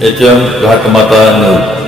H M Ghatmata news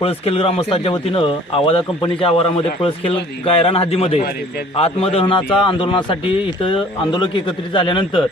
Palaskhel ग्रामस्थांच्या वतीनं आवाजा कंपनीच्या आवारामध्ये पळसखेल गायरान हद्दीमध्ये आत्मदहनाचा आंदोलनासाठी इथं आंदोलक एकत्रित झाल्यानंतर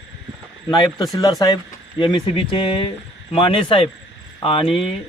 नायब तहसीलदार साहेब एम एस सी बीचे माने साहेब आणि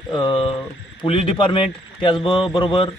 पोलीस डिपार्टमेंट त्याचबरोबर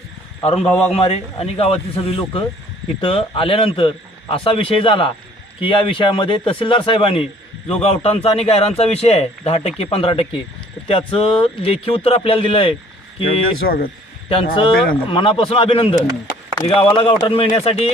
अरुण भाऊ वाघमारे आणि गावातील सगळी लोक इथं आल्यानंतर असा विषय झाला की या विषयामध्ये तहसीलदार साहेबांनी जो गावठांचा आणि गायरांचा विषय आहे दहा टक्के पंधरा टक्के तर त्याचं लेखी उत्तर आपल्याला दिलं आहे की त्यांचं स्वागत. त्यांचं. मनापासून अभिनंदन. म्हणजे गावाला गावठाण मिळण्यासाठी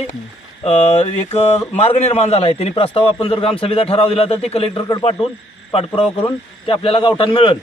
अ, एक मार्ग निर्माण झाला आहे त्यांनी प्रस्ताव आपण जर ग्रामसभेचा ठराव दिला तर ते कलेक्टरकडे पाठवून पाठपुरावा करून ते आपल्याला गावठाण मिळेल.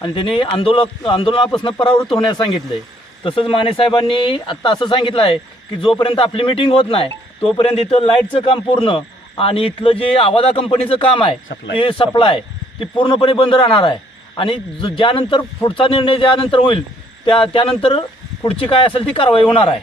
आणि त्यांनी आंदोलक आंदोलनापासून परावृत्त होण्यास सांगितलं आहे तसंच माने साहेबांनी आत्ता असं सांगितलं आहे की जोपर्यंत आपली मिटिंग होत नाही तोपर्यंत इथं लाईटचं काम पूर्ण आणि इथलं जे आवाजा कंपनीचं काम आहे ते सप्लाय ते पूर्णपणे बंद राहणार आहे. आणि ज- ज्यानंतर पुढचा निर्णय ज्यानंतर होईल त्या त्यानंतर पुढची काय असेल ती कारवाई होणार आहे.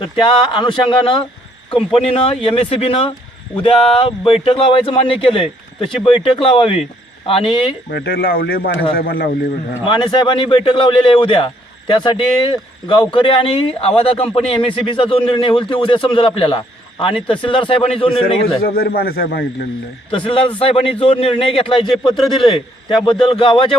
तर त्या अनुषंगानं कंपनीनं एम एस सी बीनं उद्या बैठक लावायचं मान्य केलं आहे तशी बैठक लावावी. आणि बैठक लावली माने साहेबांना लावली बैठक. माने साहेबांनी बैठक लावलेली आहे उद्या. त्यासाठी गावकरी आणि आवाजा कंपनी एम एस सी बीचा जो निर्णय होईल ते उद्या समजेल आपल्याला. आणि तहसीलदार साहेबांनी जो निर्णय सर्व घेतला जबाबदारी माने साहेब मागितलेली आहे तहसीलदार साहेबांनी जो निर्णय घेतलाय जे पत्र दिलंय त्याबद्दल गावाच्या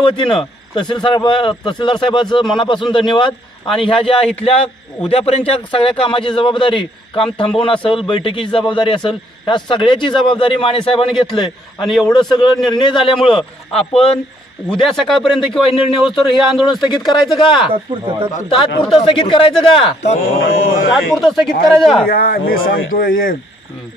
वतीनं तहसील साहेब तहसीलदार साहेबाचं मनापासून धन्यवाद. आणि ह्या ज्या इथल्या उद्यापर्यंतच्या सगळ्या कामाची जबाबदारी काम थांबवणं असेल बैठकीची जबाबदारी असेल ह्या सगळ्याची जबाबदारी माने साहेबांनी घेतलंय. आणि एवढं सगळं निर्णय झाल्यामुळं आपण उद्या सकाळपर्यंत किंवा हे निर्णय होतो हे आंदोलन स्थगित करायचं का? तात्पुरतं तात्पुरतं. तात्पुरतं स्थगित करायचं का? तात्पुरतं. स्थगित करायचं? मी सांगतोय एक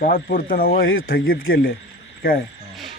तात्पुरतं नवं हे स्थगित केले. काय?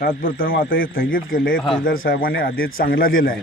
तात्पुरतं नवं आता हे स्थगित केले. तहसीलदार साहेबांनी आदेश चांगला दिलाय.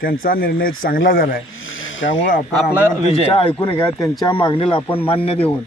त्यांचा निर्णय चांगला झालाय. त्यामुळे आपण आंदोलन. त्यांच्या ऐकून घ्या. त्यांच्या मागणीला आपण मान्य देऊन.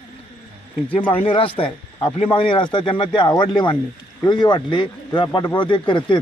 त्यांची मागणी रास्त आहे. आपली मागणी रास्त आहे. त्यांना ते आवडली मान्य. योग्य वाटली त्याचा पाठपुरावा ते करतेत.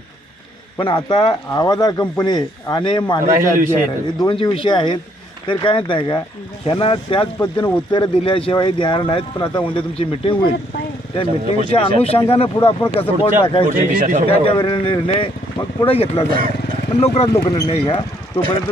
पण आता आवाजा कंपनी आणि माने. हे दोन जे विषय आहेत. तर काय माहीत आहे का? त्यांना त्याच पद्धतीने उत्तर दिल्याशिवाय देणार नाहीत पण आता उद्या तुमची मिटिंग होईल. त्या मिटिंगच्या अनुषंगानं पुढे आपण कसं पाऊल टाकायचं? त्या त्या वेळेला निर्णय मग पुढे घेतला जाईल. पण लवकरात लवकर निर्णय घ्या. तोपर्यंत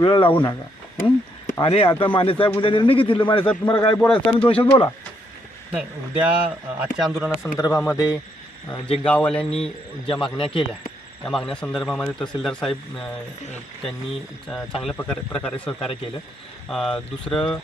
वेळ लावू नका? आणि आता माने साहेब उद्या निर्णय घेतील. माने साहेब तुम्हाला काय बोलायचं असताना दोन शब्द बोला. नाही उद्या आजच्या आंदोलनासंदर्भामध्ये जे गाववाल्यांनी ज्या मागण्या केल्या त्या मागण्या संदर्भामध्ये तहसीलदार साहेब त्यांनी चांगल्या प्रकारे प्रकारे सहकार्य केलं. दुसरं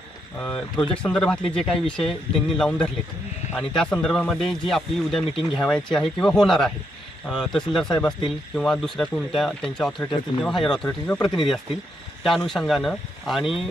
प्रोजेक्ट संदर्भातले जे काही विषय त्यांनी लावून धरलेत आणि त्या संदर्भामध्ये जी आपली उद्या मिटिंग घ्यावायची आहे किंवा होणार आहे तहसीलदार साहेब असतील किंवा दुसऱ्या कोणत्या त्यांच्या ऑथॉरिटी असतील किंवा हायर ऑथॉरिटी किंवा प्रतिनिधी असतील त्या अनुषंगानं आणि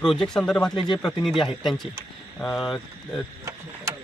प्रोजेक्ट संदर्भातले जे प्रतिनिधी आहेत त्यांचे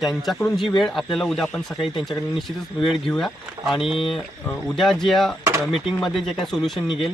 त्यांच्याकडून जी वेळ आपल्याला उद्या आपण सकाळी त्यांच्याकडे निश्चितच वेळ घेऊया. आणि उद्या ज्या मीटिंगमध्ये जे काही सोल्युशन निघेल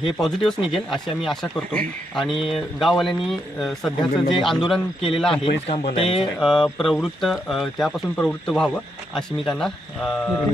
हे पॉझिटिव्हच निघेल अशी आम्ही आशा करतो. आणि गाववाल्यांनी सध्याचं जे आंदोलन केलेलं आहे ते प्रवृत्त त्यापासून प्रवृत्त व्हावं अशी मी त्यांना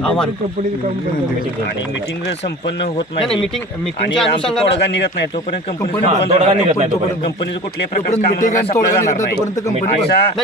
आव्हान. आणि मीटिंग संपन्न होत नाही मीटिंग मीटिंगच्या अनुषंगाने निघत नाही तोपर्यंत कंपनी. कंपनीचं कुठल्याही प्रकारचं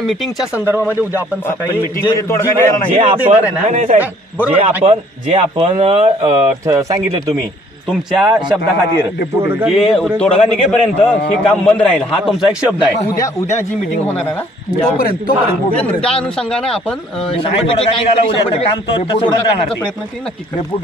मीटिंगच्या संदर्भामध्ये उद्या आपण आपण सकाळी meeting जे- मध्ये तोडगा जी निघाला वेळ- नाही. जी जे वेळ आपण देणार आहे ना, नाही, नाही साहेब नाही, बरोबर जे आहे. आपण जे आपण अ, ठ- सांगितले तुम्ही तुमच्या शब्दाखातीर डेप्युटी की तोडगा निघेपर्यंत हे काम बंद राहील हा तुमचा एक शब्द आहे उद्या उद्या जी मीटिंग होणार आहे ना तोपर्यंत तोपर्यंत त्या- त्या अनुषंगाने आपण अ, शंभर नाही टक्के तोडगा काही निघाला तरी उद्या शंभर तर काम तो टक्के तसंच तोडगा राहणार काढण्याचा ते. प्रयत्न ती नक्की करू.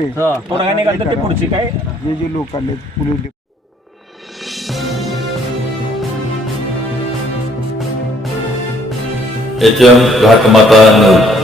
तोडगा निघाला तर ते पुढची काय जे जे लोक आले police H M Ghatmata news